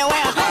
te voy